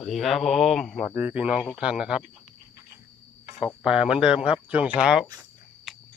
วัสดีครับผมสวัสดีพี่น้องทุกท่านนะครับออกป่าเหมือนเดิมครับ ช่วงเช้า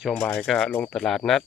ช่วงบ่ายก็ลงตลาดนัด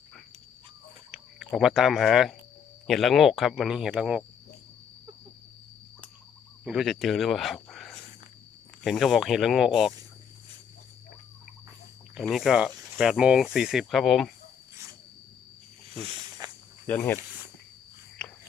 ออกมาตามหา เห็ดละงกครับ วันนี้เห็ดละงกไม่รู้จะเจอหรือเปล่า เห็นเขาบอกเห็ดละงกออก ตอนนี้ก็แปดโมงสี่สิบครับผมยันเห็ด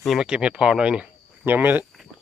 นี่มาเก็บเห็ดพอหน่อยนี่ยังไม่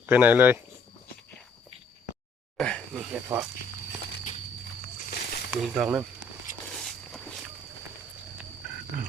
ไปไหนเลย เห็ดเพาะมีอีกดอกหนึง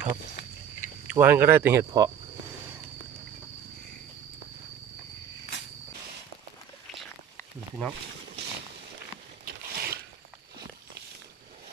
ครับวานก็ได้แต่เห็ดเพาะพี่น้อง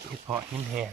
เห็ดเพาะหินแห่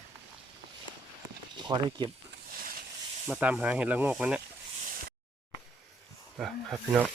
พอได้เก็บ มาตามหาเห็ดละโงกนั่นเนี่ยอะครับพี่น้อง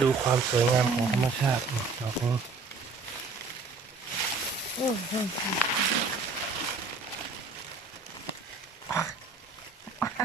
ดูความสวยงามของธรรมชาติดอกนี้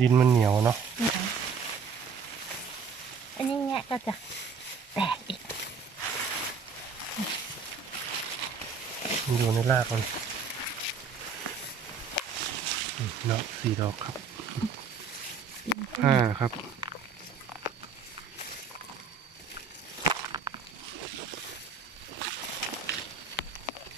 ดินมันเหนียวเนาะ อันนี้แงะก็จะแตกอีก มันอยู่ในรากมันอืมดอกสี่ดอกครับห้าครับ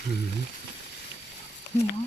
อืม เหนียว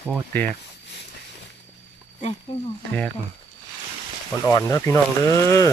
โอ้แตก แตกขึ้นหัวแตกอ่อนๆเด้อพี่น้องเด้อ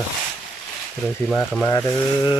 เลยสีมาขมาเด้อ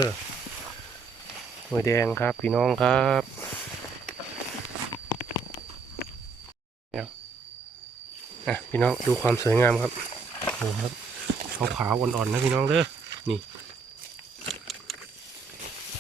หวยแดงครับพี่น้องครับเดี๋ยวอะพี่น้องดูความสวยงามครับโอ้ครับขาวขาวๆอ่อนๆนะพี่น้องเด้อนี่เ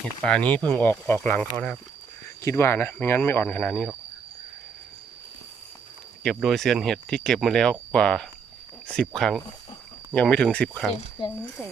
ห็ดป่านี้เพิ่งออกออกหลังเขานะครับ คิดว่านะ ไม่งั้นไม่อ่อนขนาดนี้หรอก เก็บโดยเซียนเห็ดที่เก็บมาแล้วกว่าสิบครั้ง ยังไม่ถึงสิบครั้ง ยังไม่ถึง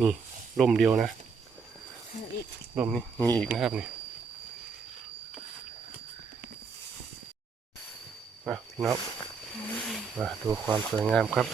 นี่ร่มเดียวนะอีกร่มนี้มีอีกนะครับนี่มาพี่น้องมาดูความสวยงามครับ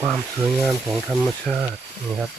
ความสวยงามของธรรมชาตินี่ครับ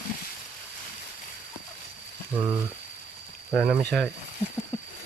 อืมอะไรนะไม่ใช่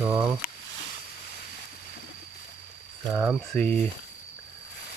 สอง สาม สี่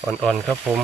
อ่อนๆครับผม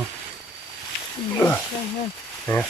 เริ่มเริ่มนะ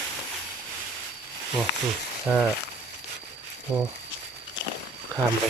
โอ้โหห้าโอ้ข้ามไป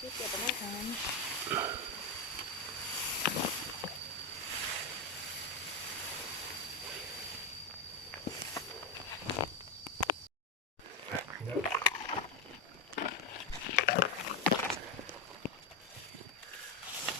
ที่เก็บไปได้ทัน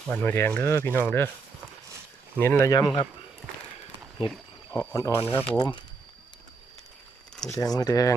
วันหัวแดงเด้อพี่น้องเด้อเน้นระยำครับเห็ดเพาะอ่อนๆครับผมหัวแดงหัวแดง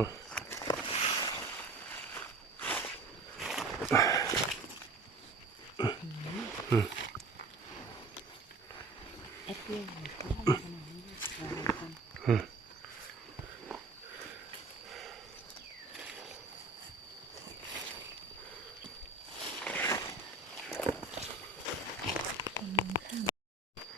แอปเปิ้ล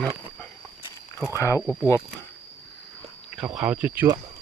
เนาะ ขาวๆอวบๆขาวๆจั่วๆ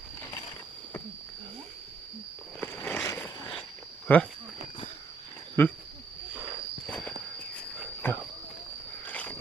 ฮะ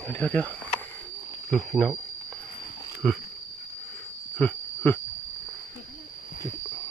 เดี๋ยวเดี๋ยวเดี๋ยวหึพี่น้อง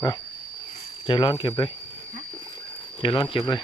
เอาใจร้อนเก็บเลยใจร้อนเก็บเลย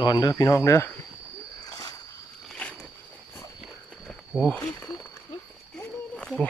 นอนเด้อพี่น้องเด้อ โอ้โอ้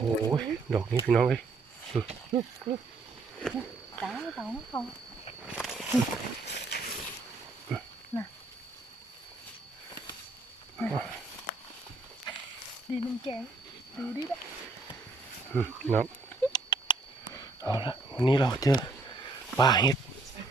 โอ้ยดอกนี้พี่น้องเอ้ยตายตายเขาน่ะดีมันแกงดูดิละอืมพี่น้องเอาละวันนี้เราเจอปลาเห็ด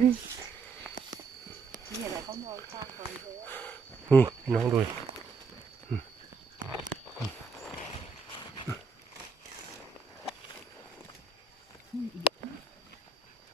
นี่อะไรเขามองข้างก่อนเถอะนี่พี่น้องดูอืม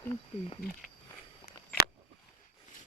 ขึ้นปีกเลย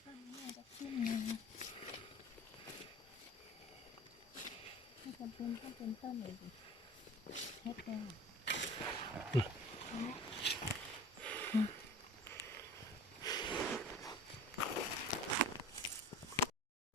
อันนี้น่าจะขึ้นมาไม่จำ เป็นต้องเป็นต้นเลยดิเฮ็ดได้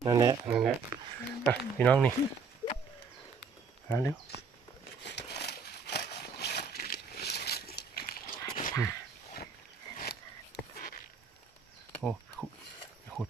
นั่นแหละนั่นแหละอะพี่น้องนี่หาเร็วโอ้ขุด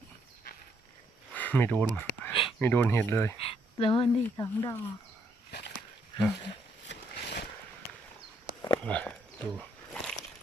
ไม่โดน ไม่โดนเห็ดเลย โดนดีสองดอกมาดู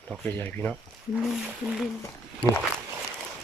ดอกใหญ่ๆพี่น้องคุณลินคุณลินนี่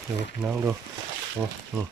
ดูพี่น้องดูโอ้นี่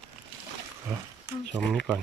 เอาชมนี้ก่อน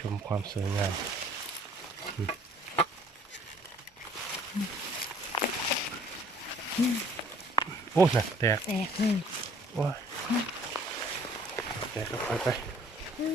ชมความสวยงามอืมโอ้น่ะแตก แตกเลยโอ้ยแตกก็ไปไป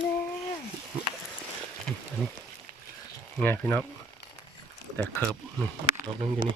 แล้ว อันนี้ ไงพี่น้องแตกเคิบนี่ดอกนึงอยู่นี่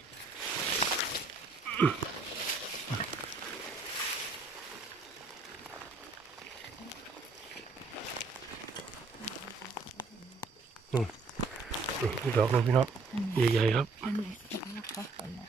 นี่อีกดอกนึงพี่น้องอันนี้ใหญ่ๆครับอันนี้จะมาขอฝนนะ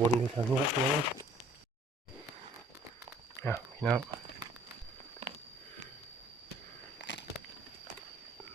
วนอยู่แถวนี้ครับพี่น้องอะพี่น้อง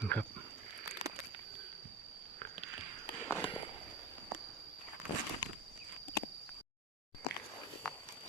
นี่ครับ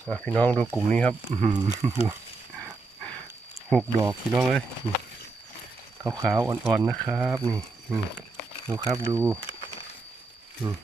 อะ พี่น้องดูกลุ่มนี้ครับอื้อหือดูหกดอกพี่น้องเลยนี่ขาวๆอ่อนๆนะครับ นี่นี่ดูครับดูอืม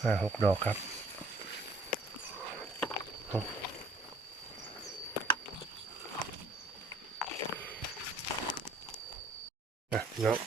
ห้าหกดอกครับอะพี่น้อง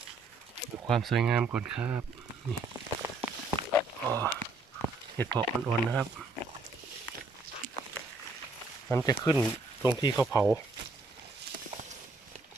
ดูความสวยงามก่อนครับ นี่อ๋อเห็ดเพาะอ่อนๆนะครับ มันจะขึ้นตรงที่เขาเผา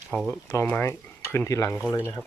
เผาตอไม้ขึ้นที่หลังเขาเลยนะครับ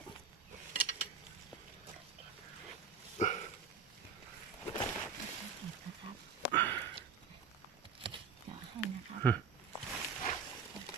จะให้นะครับอืม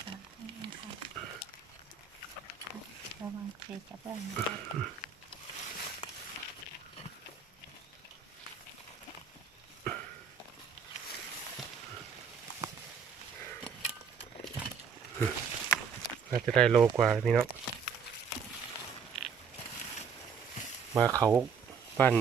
จะให้นะครับระวังเศษจับได้ นะครับน่าจะได้โลกว่าพี่น้องมาเขาบ้าน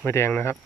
ไม่แดงไม่แดงนะครับ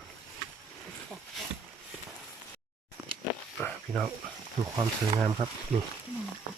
จับอะพี่น้องดูความสวยงามครับ นี่นี่นะครับ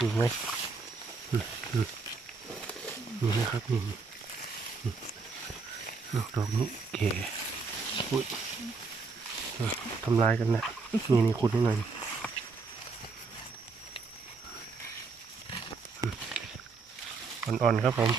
ดูไหมอืมอืมนี่นะครับนี่อืมดอกดอกนี้เก๋อุ้ยอะทำลายกันนะนี่นี่ขุดนิดหน่อยอืม อ่อนๆครับผม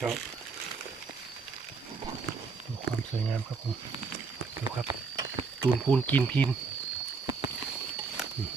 ครับดูความสวยงามครับผมดูครับ ตูนพูนกินพินอืม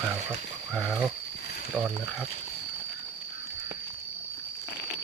ขาวครับขาวอ่อนนะครับ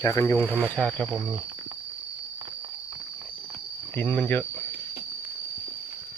ยากันยุงธรรมชาติครับผมนี่ดินมันเยอะ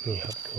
นี่ครับดู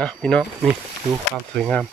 นะพี่น้องนี่ดูความสวยงาม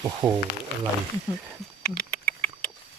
โอ้โห อะไร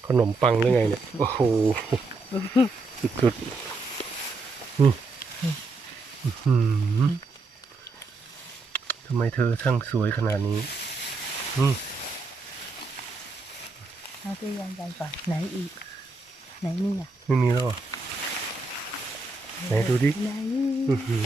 ขนมปังหรือไงเนี่ย โอ้โห สุดๆนี่อื้อหือทำไมเธอช่างสวยขนาดนี้ อืม เอาตัวอย่างใหญ่ก่อนไหนอีก ไหนนี่อะไม่มีแล้วเหรอไหนดูดิไหนอื้อหือ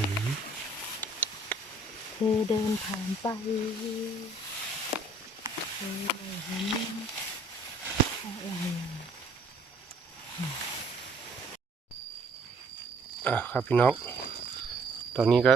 เธอเดินผ่านไปเธอไม่เห็นอะไรอะอะครับพี่น้อง ตอนนี้ก็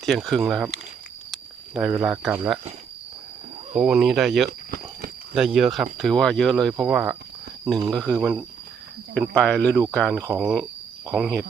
เที่ยงครึ่งแล้วครับ ได้เวลากลับแล้วโอ้วันนี้ได้เยอะ ได้เยอะครับ ถือว่าเยอะเลย เพราะว่าหนึ่งก็คือมันเป็นปลายฤดูกาลของของเห็ด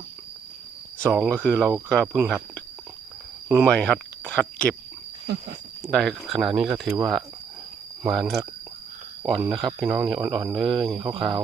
สองก็คือเราก็เพิ่งหัดมือใหม่หัดหัดเก็บ ได้ขนาดนี้ก็ถือว่าหมานครับ อ่อนนะครับพี่น้องนี่อ่อนๆเลยนี่ขาว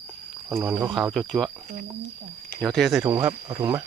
ๆอ่อนๆขาวๆจั่วตัวนั้นนี่ก่อนๆเดี๋ยวเทใส่ถุงครับ เอาถุงมา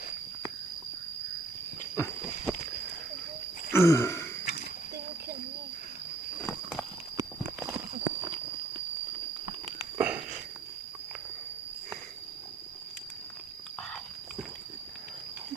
เต้นขึ้นนี่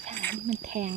ทางนี้ มันแทง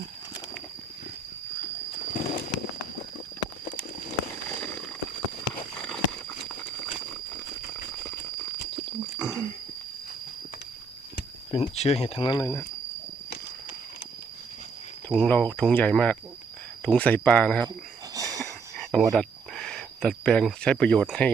เป็นเชื้อเห็ดทั้งนั้นเลยนะ ถุงเราถุงใหญ่มาก ถุงใส่ปลานะครับ เอามาดัดดัดแปลงใช้ประโยชน์ให้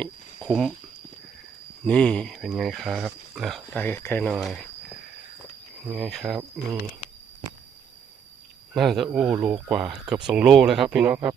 คุ้ม นี่เป็นไงครับได้แค่หน่อยไงครับ นี่ น่าจะโอ้โลกว่าเกือบสองโลแล้วครับพี่น้องครับ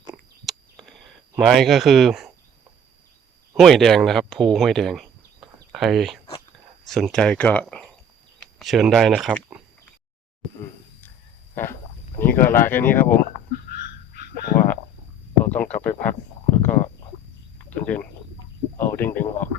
ไม้ก็คือห้วยแดงนะครับภูห้วยแดง ใครสนใจก็เชิญได้นะครับอะอันนี้ก็ลาแค่นี้ครับผมเพราะว่าเราต้องกลับไปพัก แล้วก็ตอนเย็นเอาเด้งๆออก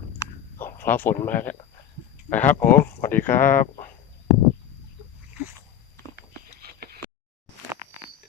ฟ้าฝนมาแล้วไปครับผมสวัสดีครับ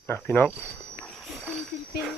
อะพี่น้องเป็นเป็น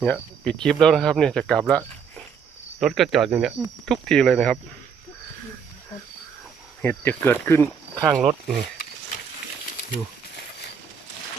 เนี่ยปิดคลิปแล้วนะครับ เนี่ยจะกลับแล้วรถก็จอดอยู่เนี่ย ทุกทีเลยนะครับ เหตุจะเกิดขึ้นข้างรถนี่ดู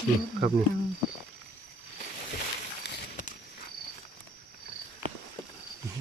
นี่ครับนี่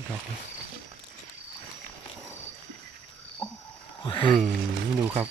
ดอกนี่อืมดูครับ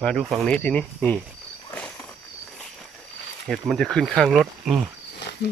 มาดูฝั่งนี้ทีนี้นี่ เห็ดมันจะขึ้นข้างรถนี่นี่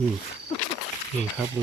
นี่นี่ครับดู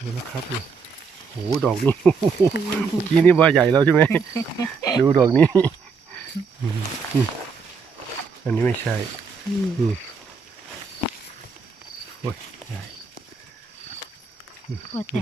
ดูนะครับนี่โหดอกนี้เมื่อกี้นี่ว่าใหญ่แล้วใช่ไหมดูดอกนี้อันนี้ไม่ใช่โอ้ยใหญ่ก็แต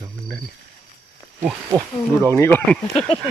ดูดอกนึงนั่นโอ้โอ้ดูดอกนี้ก่อน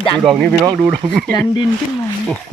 ดัดูดอกนี้พี่น้องดูดอกนี้ ดันดินขึ้นมาโอ้โห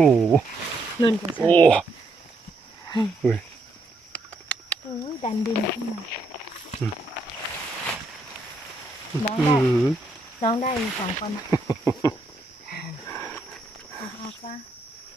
นุ่นก็ใช่โอ้เฮ้ยโอ้ยดันดินขึ้นมาอืมน้องอืได้มน้องได้อยู่สองคนเอาออกว่า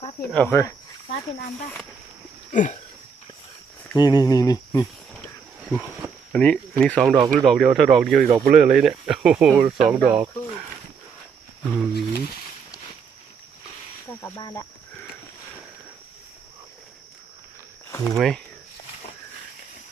ว่าผิดเอาเฮ้ยว่าผิดอันป่ะนี่นี่นี่นี่นี่ดู อันนี้อันนี้สองดอกหรือดอกเดียวถ้าดอกเดียวอีกดอกเบลอเลยเนี่ยโอ้โหสองดอกคู่อืมก็กลับบ้านแล้วมีไหม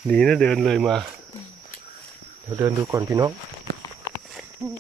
ดีนะเดินเลยมาเดี๋ยวเดินดูก่อนพี่น้องอืม